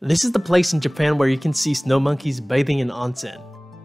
This is the place in Japan where you can see snow monkeys bathing in onsen.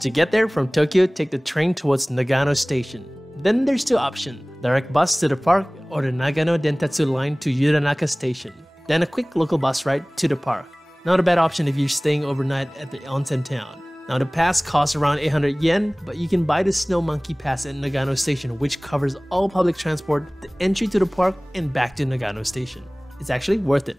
To get there from Tokyo, take the train towards Nagano Station. Then there's two options, direct bus to the park or the Nagano Dentetsu line to Yudanaka Station. Then a quick local bus ride to the park. Not a bad option if you're staying overnight at the onsen town. Now the pass costs around 800 yen, but you can buy the Snow Monkey Pass at Nagano Station which covers all public transport, the entry to the park, and back to Nagano Station. It's actually worth it.